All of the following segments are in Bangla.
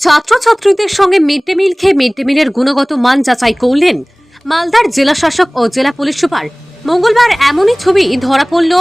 ছাত্রছাত্রীদের সঙ্গে মিড ডে মিল খেয়ে মিড ডে মিলের গুণগত মান যাচাই করলেন মালদার জেলা শাসক ও জেলা পুলিশ সুপার। মঙ্গলবার এমনই ছবি ধরা পড়ল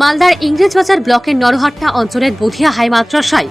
মালদার ইংরেজবাজার ব্লকের নরহাট্টা অঞ্চলের বধিয়া হাই মাদ্রাসায়।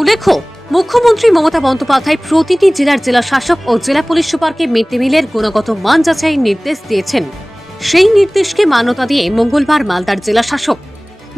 উল্লেখ্য, মুখ্যমন্ত্রী মমতা বন্দ্যোপাধ্যায় প্রতিটি জেলার জেলা শাসক ও জেলা পুলিশ সুপারকে মিড ডে মিলের গুণগত মান যাচাইয়ের নির্দেশ দিয়েছেন। সেই নির্দেশকে মান্যতা দিয়ে মঙ্গলবার মালদার জেলা শাসক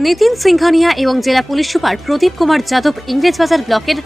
নিতিন সিংঘানিয়া এবং জেলা পুলিশ সুপার প্রদীপ কুমার যাদব ইংরেজবাজার ব্লকের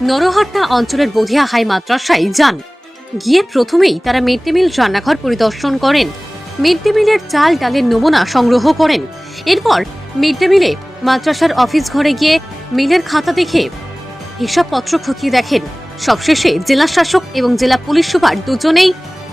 নরহাট্টা অঞ্চলের বধিয়া হাই মাদ্রাসায় যান। গিয়ে প্রথমেই তারা মিড ডে মিল রান্নাঘর পরিদর্শন করেন। মিড ডে মিলের চাল ডালের নমুনা সংগ্রহ করেন। এরপর মিড ডে মিলে মাদ্রাসার অফিস ঘরে গিয়ে মিলের খাতা দেখে হিসাবপত্র খতিয়ে দেখেন। সবশেষে জেলা শাসক এবং জেলা পুলিশ সুপার দুজনেই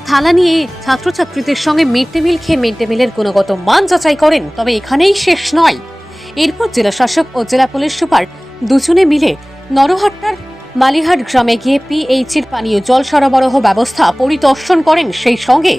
থালা নিয়ে ছাত্রছাত্রীদের সঙ্গে মিড ডে মিল খেয়ে মিড ডে মিলের গুণগত মান যাচাই করেন, তবে এখানেই শেষ নয়। এরপর জেলা শাসক ও জেলা পুলিশ সুপার দুজনে মিলে নরহাট্টার মালিহাট গ্রামে গিয়ে পিএইচির পানীয় জল সরবরাহ ব্যবস্থা পরিদর্শন করেন সেই সঙ্গে।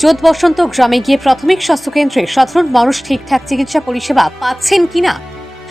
যোধ বসন্ত গ্রামে গিয়ে প্রাথমিক স্বাস্থ্যকেন্দ্রে সাধারণ মানুষ ঠিকঠাক চিকিৎসা পরিষেবা পাচ্ছেন কিনা,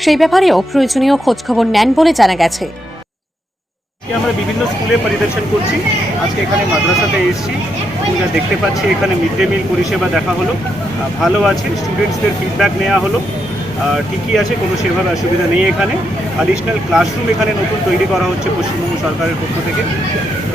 সেই ব্যাপারেও প্রয়োজনীয় খোঁজখবর নেন বলে জানা গেছে। আমরা বিভিন্ন স্কুলে পরিদর্শন করছি। আজকে এখানে মাদ্রাসাতে এসেছি। যা দেখতে পাচ্ছি এখানে মিড ডে মিল পরিষেবা দেখা হলো। ভালো আছে স্টুডেন্টসদের ফিডব্যাক নেওয়া হলো। ঠিকই আছে, কোনো সেভাবে অসুবিধা নেই এখানে। অ্যাডিশনাল ক্লাসরুম এখানে নতুন তৈরি করা হচ্ছে পশ্চিমবঙ্গ সরকারের পক্ষ থেকে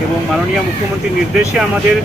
এবং মাননীয় মুখ্যমন্ত্রীর নির্দেশে আমাদের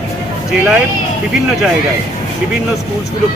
জেলায় বিভিন্ন জায়গায় বিভিন্ন স্কুলসগুলো,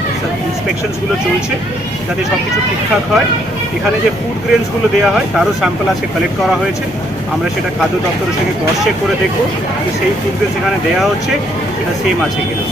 ইন্সপেকশনসগুলো চলছে যাতে সব কিছু ঠিকঠাক হয়। এখানে যে ফুড গ্রেনসগুলো দেওয়া হয়, তারও স্যাম্পল আজকে কালেক্ট করা হয়েছে। আমরা সেটা খাদ্য দপ্তরের সঙ্গে ক্রস চেক করে দেখব যে সেই ফুড গ্রেনস এখানে দেওয়া হচ্ছে সেটা সেম আছে কিনা।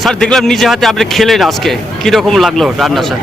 স্যার, দেখলাম নিজে হাতে আপনি খেলেন আজকে। কীরকম লাগল রান্না, স্যার?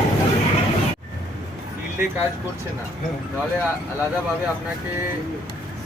ফিল্ডে কাজ করছে না। তাহলে আলাদাভাবে আপনাকে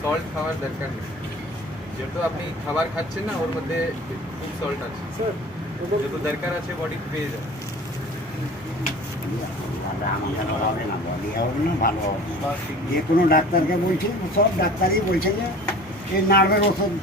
সল্ট খাওয়ার দরকার নেই। যেহেতু আপনি খাবার খাচ্ছেন না ওর মধ্যে খুব সল্ট আছে। যেহেতু দরকার আছে বডি পেয়ে ভালো যে কোনো ডাক্তারকে বলছি সব ডাক্তারই বলছে যে এই নার্ভের ওষুধ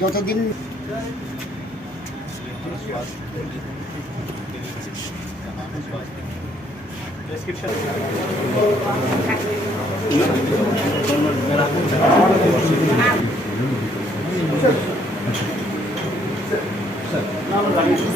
যতদিন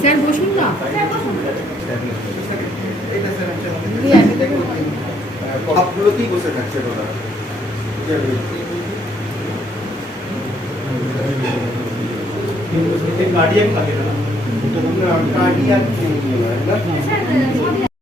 স্যার বসুন না। সবগুলোতেই বসে থাকছে ওরা।